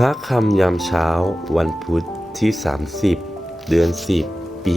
พระคำยามเช้าวันพุธที่ 30 เดือน 10 ปี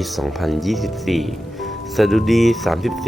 2024 สดุดี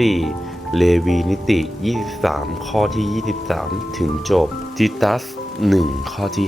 34 เลวีนิติ 23 ข้อที่ 23 ถึงจบ ติตัส 1 ข้อที่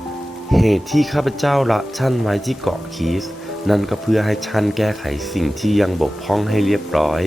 5 เหตุที่ข้าพเจ้าละท่านไว้ที่เกาะคีส นั่นก็เพื่อให้ท่านแก้ไขสิ่งที่ยังบกพร่องให้เรียบร้อย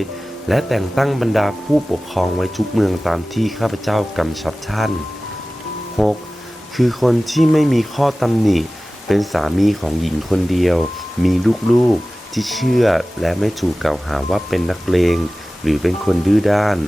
และแต่งตั้งบรรดาผู้ปกครองไว้ทุกเมืองตามที่ข้าพเจ้ากำชับท่าน 6. คือคนที่ไม่มีข้อตำหนิ เป็นสามีของหญิงคนเดียว มีลูกๆที่เชื่อและไม่ถูกกล่าวหาว่าเป็นนักเลง หรือเป็นคนดื้อด้าน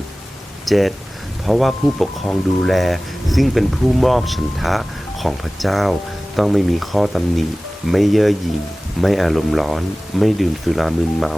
7. เพราะว่าผู้ปกครองดูแล ซึ่งเป็นผู้มอบฉันทะของพระเจ้า ต้องไม่มีข้อตำหนิ ไม่เย่อหยิ่ง ไม่อารมณ์ร้อน ไม่ดื่มสุรามึนเมา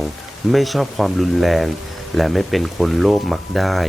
ไม่ชอบความรุนแรง และไม่เป็นคนโลภมักได้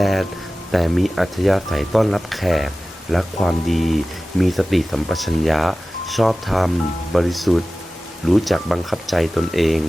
8. แต่มีอัธยาศัยต้อนรับแขก รักความดี มีสติสัมปชัญญะ ชอบธรรม บริสุทธิ์ รู้จักบังคับใจตนเอง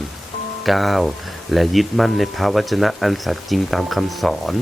9. และยึดมั่นในพระวจนะอันสัตย์จริงตามคำสอน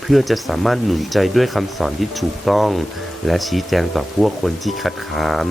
เพื่อจะสามารถหนุนใจด้วยคำสอนที่ถูกต้อง และชี้แจงต่อพวกคนที่ขัดขาน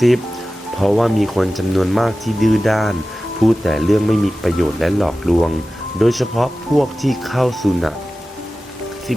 10. เพราะว่ามีคนจำนวนมากที่ดื้อด้าน พูดแต่เรื่องไม่มีประโยชน์และหลอกลวง โดยเฉพาะพวกที่เข้าสุนัต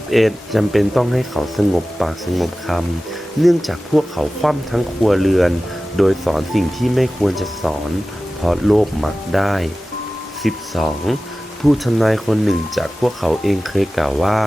11. จำเป็นต้องให้เขาสงบปากสงบคำ เนื่องจากพวกเขาคว่ำทั้งครัวเรือน โดยสอนสิ่งที่ไม่ควรจะสอน เพราะโลภมักได้ 12. ผู้ทำนายคนหนึ่งจากพวกเขาเองเคยกล่าวว่า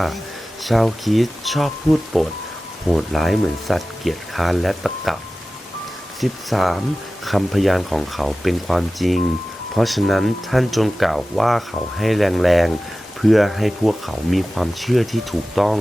ชาวคริสชอบพูดปด โหดร้ายเหมือนสัตว์เกียจคร้านและตะกับ 13. คำพยานของเขาเป็นความจริง เพราะฉะนั้นท่านจงกล่าวว่าเขาให้แรงๆ เพื่อให้พวกเขามีความเชื่อที่ถูกต้อง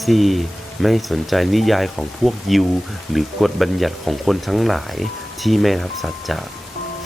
14. ไม่สนใจนิยายของพวกยิว หรือกฎบัญญัติของคนทั้งหลายที่ไม่รับสัจจะ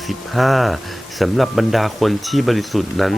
15. สำหรับบรรดาคนที่บริสุทธิ์นั้น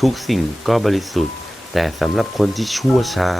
ทุกสิ่งก็บริสุทธิ์ แต่สำหรับคนที่ชั่วช้า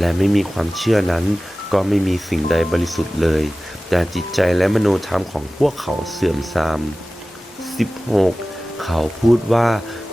และไม่มีความเชื่อนั้น ก็ไม่มีสิ่งใดบริสุทธิ์เลย แต่จิตใจและมโนธรรมของพวกเขาเสื่อมทราม 16. เขาพูดว่า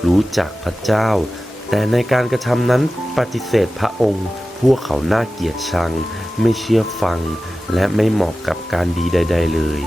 รู้จักพระเจ้า แต่ในการกระทำนั้นปฏิเสธพระองค์ พวกเขาน่าเกียดชัง ไม่เชื่อฟัง และไม่เหมาะกับการดีใด ๆ เลย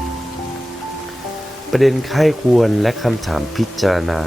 ประเด็นไข้ควรและคำถามพิจารณา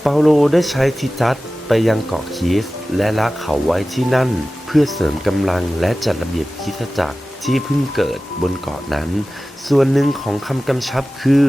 เปาโลได้ใช้ทิตัสไปยังเกาะคีสและละเขาไว้ที่นั่น เพื่อเสริมกำลังและจัดระเบียบคิสตจักรที่เพิ่งเกิดบนเกาะนั้น ส่วนหนึ่งของคำกำชับคือ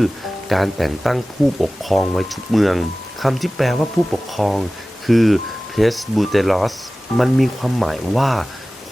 การแต่งตั้งผู้ปกครองไว้ทุกเมืองำที่แปลว่าผู้ปกครอง คือ presbyteros มันมีความหมายว่า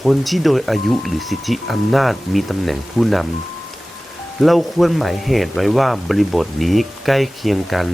คนที่โดยอายุหรือสิทธิอำนาจมีตำแหน่งผู้นำเราควรหมายเหตุไว้ว่าบริบทนี้ใกล้เคียงกัน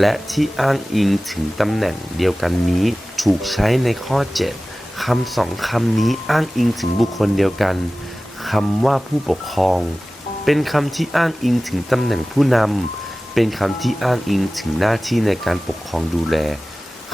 และที่อ้างอิงถึงตำแหน่งเดียวกันนี้ถูกใช้ในข้อ 7คำสองคำนี้อ้างอิงถึงบุคคลเดียวกันคำว่าผู้ปกครอง เป็นคำที่อ้างอิงถึงตำแหน่งผู้นำ เป็นคำที่อ้างอิงถึงหน้าที่ในการปกครองดูแล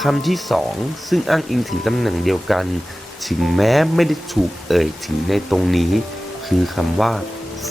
คำที่สองซึ่งอ้างอิงถึงตำแหน่งเดียวกัน ถึงแม้ไม่ได้ถูกเอ่ยถึงในตรงนี้ คือคำว่า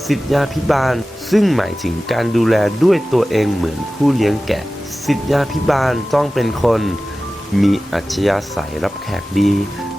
สิทธยาพิบาล ซึ่งหมายถึงการดูแลด้วยตัวเองเหมือนผู้เลี้ยงแกะ สิทธยาพิบาลต้องเป็นคน มีอัจฉริยะใสยรับแขกดี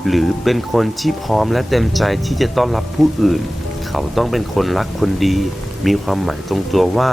หรือเป็นคนที่พร้อมและเต็มใจที่จะต้อนรับผู้อื่น เขาต้องเป็นคนรักคนดี มีความหมายตรงตัวว่า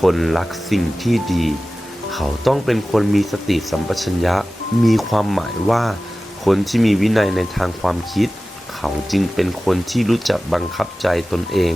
คนรักสิ่งที่ดี เขาต้องเป็นคนมีสติสัมปชัญญะ มีความหมายว่า คนที่มีวินัยในทางความคิด เขาจึงเป็นคนที่รู้จักบังคับใจตนเอง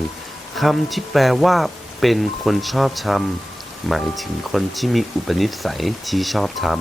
คำที่แปลว่า เป็นคนชอบธรรมหมายถึงคนที่มีอุปนิสัยที่ชอบธรรม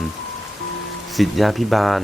สิทธยาพิบาล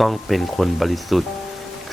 ต้องเป็นคนบริสุทธิ์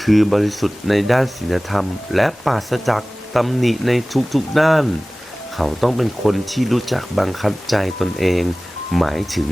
คือบริสุทธิ์ในด้านศีลธรรม และปราศจากตำหนิในทุกๆด้าน เขาต้องเป็นคนที่รู้จักบังคับใจตนเอง หมายถึง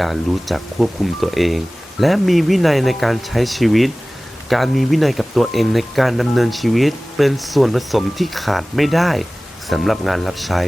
การรู้จักควบคุมตัวเอง และมีวินัยในการใช้ชีวิต การมีวินัยกับตัวเองในการดำเนินชีวิต เป็นส่วนผสมที่ขาดไม่ได้สำหรับงานรับใช้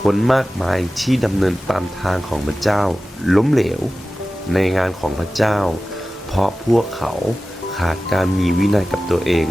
คนมากมายที่ดำเนินตามทางของพระเจ้า ล้มเหลว ในงานของพระเจ้า เพราะพวกเขาขาดการมีวินัยกับตัวเอง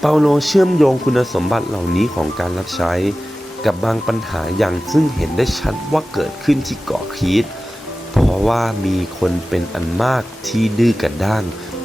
เปาโลเชื่อมโยงคุณสมบัติเหล่านี้ของการรับใช้ กับบางปัญหาอย่างซึ่งเห็นได้ชัดว่าเกิดขึ้นที่เกาะครีตเพราะว่ามีคนเป็นอันมากที่ดื้อกระด้าง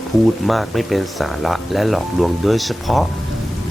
พูดมากไม่เป็นสาระและหลอกลวงโดยเฉพาะ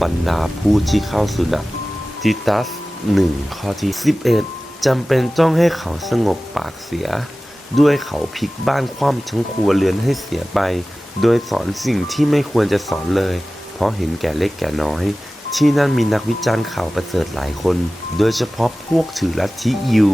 บรรดาผู้ที่เข้าสุนัขติตัสหนึ่งข้อที่11จำเป็นต้องให้เขาสงบปากเสีย ด้วยเขาพลิกบ้านคว่ำทั้งครัวเรือนให้เสียไป โดยสอนสิ่งที่ไม่ควรจะสอนเลย ราะเห็นแก่เล็กแก่น้อย ที่นั่นมีนักวิจารณ์ข่าวประเสริฐหลายคน โดยเฉพาะพวกถือลัทธิยิว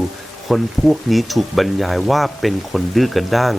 คนพวกนี้ถูกบรรยายว่าเป็นคนดื้อกระด้าง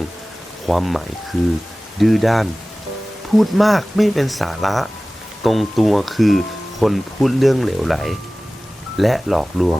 ความหมายคือ ดื้อด้าน พูดมากไม่เป็นสาระ ตรงตัวคือคนพูดเรื่องเหลวไหล และหลอกลวง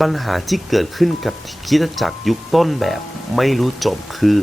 ปัญหาที่เกิดขึ้นกับคิดจักรยุคต้นแบบไม่รู้จบคือ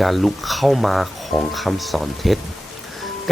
การลุกเข้ามาของคำสอนเท็จ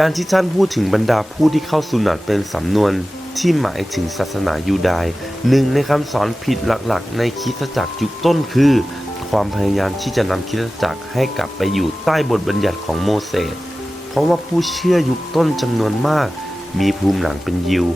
การที่ท่านพูดถึงบรรดาผู้ที่เข้าสุนัตเป็นสำนวนที่หมายถึงศาสนายูดายหนึ่งในคำสอนผิดหลักๆ ในคริสตจักรยุคต้นคือ ความพยายามที่จะนำคริสตจักรให้กลับไปอยู่ใต้บทบัญญัติของโมเสสเพราะว่าผู้เชื่อยุคต้นจำนวนมาก มีภูมิหลังเป็นยิว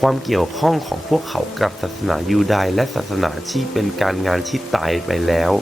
ความเกี่ยวข้องของพวกเขากับศาสนายูดายและศาสนาที่เป็นการงานที่ตายไปแล้ว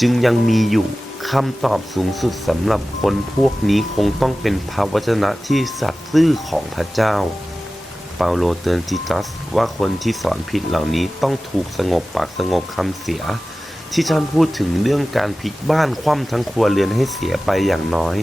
จึงยังมีอยู่ คำตอบสูงสุดสำหรับคนพวกนี้คงต้องเป็นพระวจนะที่สัตย์ซื่อของพระเจ้า เปาโลเตือนติตัสว่าคนที่สอนผิดเหล่านี้ต้องถูกสงบปากสงบคำเสีย ที่ท่านพูดถึงเรื่องการพลิกบ้านคว่ำทั้งครัวเรือนให้เสียไปอย่างน้อย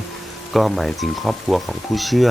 ก็หมายถึงครอบครัวของผู้เชื่อ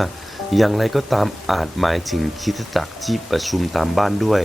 อย่างไรก็ตามอาจหมายถึงคริสตจักรที่ประชุมตามบ้านด้วย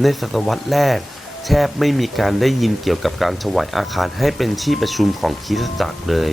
ในศตวรรษแรก แทบไม่มีการได้ยินเกี่ยวกับการถวายอาคารให้เป็นที่ประชุมของคริสตจักรเลย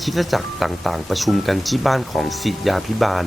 คริสตจักรต่างๆ ประชุมกันที่บ้านของศิษยาพิบาล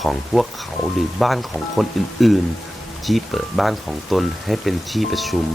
ของพวกเขาหรือบ้านของคนอื่นๆ ที่เปิดบ้านของตนให้เป็นที่ประชุม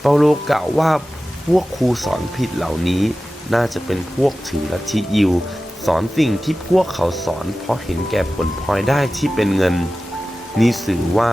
เปาโลกล่าวว่าพวกครูสอนผิดเหล่านี้น่าจะเป็นพวกถือลัทธิยิว สอนสิ่งที่พวกเขาสอนเพราะเห็นแก่ผลพลอยได้ที่เป็นเงิน นี่สื่อว่า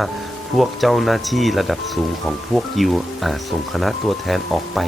วกเจ้าหน้าที่ระดับสูงของพวกยิวอาจส่งคณะตัวแทนออกไป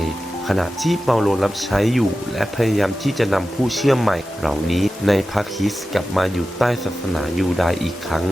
ขณะที่เปาโลรับใช้อยู่ และพยายามที่จะนำผู้เชื่อใหม่ เหล่านี้ในพระคริสต์กลับมาอยู่ใต้ศาสนายูดายอีกครั้ง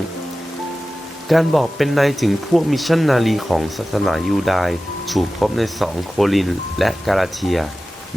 การบอกเป็นในถึงพวกมิชชันนารีของศาสนายูดายถูกพบในสองโครินและกาลาเทีย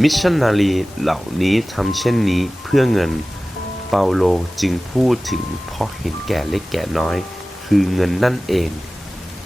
มิชชันนารีเหล่านี้ทำเช่นนี้เพื่อเงิน เปาโลจึงพูดถึงเพราะเห็นแก่เล็กแก่น้อย คือเงินนั่นเอง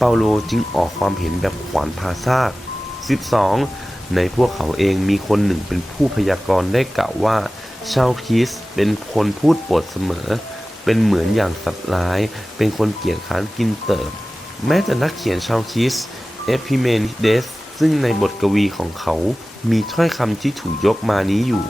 เปาโลจึงออกความเห็นแบบขวานพาซาก 12. ในพวกเขาเองมีคนหนึ่งเป็นผู้พยากรณ์ได้กล่าวว่า ชาวคริสเป็นคนพูดปดเสมอ เป็นเหมือนอย่างสัตว์ร้าย เป็นคนเกียจค้านกินเติบ แม้แต่นักเขียนชาวคริสเอพิเมนิเดสซึ่งในบทกวีของเขามีถ้อยคำที่ถูกยกมานี้อยู่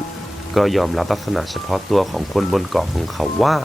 ก็ยอมรับลักษณะเฉพาะตัวของคนบนเกาะของเขาว่า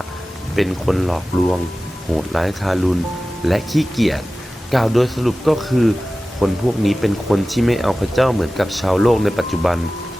เป็นคนหลอกลวง โหดร้ายทารุณและขี้เกียจ กล่าวโดยสรุปก็คือ คนพวกนี้เป็นคนที่ไม่เอาพระเจ้าเหมือนกับชาวโลกในปัจจุบัน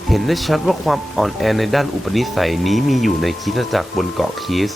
เห็นได้ชัดว่าความอ่อนแอในด้านอุปนิสัยนี้มีอยู่ในคิสจักรบนเกาะคิส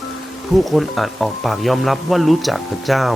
ผู้คนอาจออกปากยอมรับว่ารู้จักพระเจ้า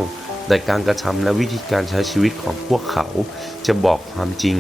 แต่การกระทำและวิธีการใช้ชีวิตของพวกเขา จะบอกความจริง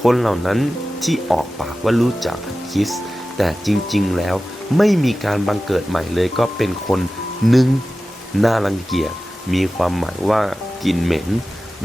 คนเหล่านั้นที่ออกปากว่ารู้จักพระคริสต์แต่จริงๆแล้วไม่มีการบังเกิดใหม่เลยก็เป็นคนหนึ่งน่ารังเกียจมีความหมายว่า กลิ่นเหม็น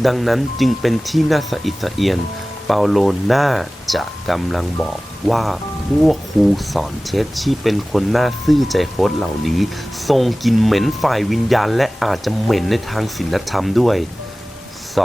ดังนั้นจึงเป็นที่น่าสะอิดสะเอียน เปาโลน่าจะกำลังบอกว่าพวกครูสอนเท็จที่เป็นคนน่าซื่อใจโคตรเหล่านี้ทรงกลิ่นเหม็นฝ่ายวิญญาณและอาจจะเหม็นในทางศีลธรรมด้วย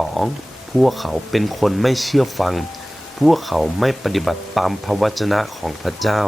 2. พวกเขาเป็นคนไม่เชื่อฟัง พวกเขาไม่ปฏิบัติตามพระวจนะของพระเจ้า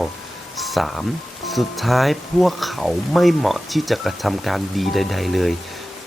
3. สุดท้ายพวกเขาไม่เหมาะที่จะกระทำการดีใด ๆ เลย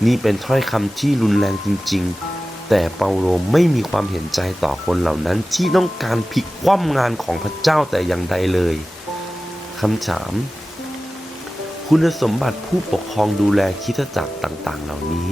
นี่เป็นถ้อยคำที่รุนแรงจริง ๆ แต่เปาโลไม่มีความเห็นใจต่อคนเหล่านั้นที่ต้องการพลิกคว่ำงานของพระเจ้าแต่อย่างใดเลยคำถาม คุณสมบัติผู้ปกครองดูแลคริสตจักรต่างๆ เหล่านี้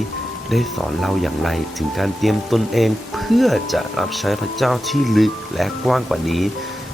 ได้สอนเราอย่างไรถึงการเตรียมตนเองเพื่อจะรับใช้พระเจ้าที่ลึกและกว้างกว่านี้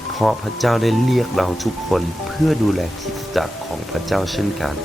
เพราะพระเจ้าได้เรียกเราทุกคนเพื่อดูแลคริสตจักรของพระเจ้าเช่นกัน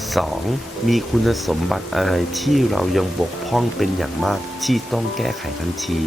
2. มีคุณสมบัติอะไรที่เรายังบกพร่องเป็นอย่างมากที่ต้องแก้ไขทันที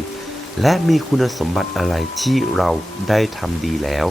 และมีคุณสมบัติอะไรที่เราได้ทำดีแล้ว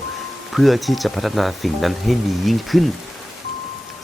เพื่อที่จะพัฒนาสิ่งนั้นให้ดียิ่งขึ้น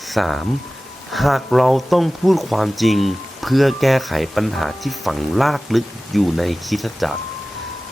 3. หากเราต้องพูดความจริงเพื่อแก้ไขปัญหาที่ฝังลากลึกอยู่ในคริสตจักร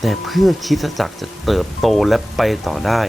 แต่เพื่อคริสตจักรจะเติบโตและไปต่อได้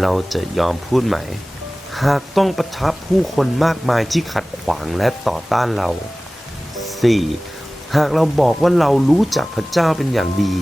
เราจะยอมพูดไหม หากต้องประทับผู้คนมากมายที่ขัดขวางและต่อต้านเรา 4. หากเราบอกว่าเรารู้จักพระเจ้าเป็นอย่างดี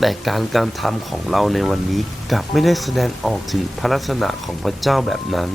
แต่การการทำของเราในวันนี้กลับไม่ได้แสดงออกถึงพระลักษณะของพระเจ้าแบบนั้น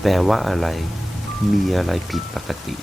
แปลว่าอะไร มีอะไรผิดปกติ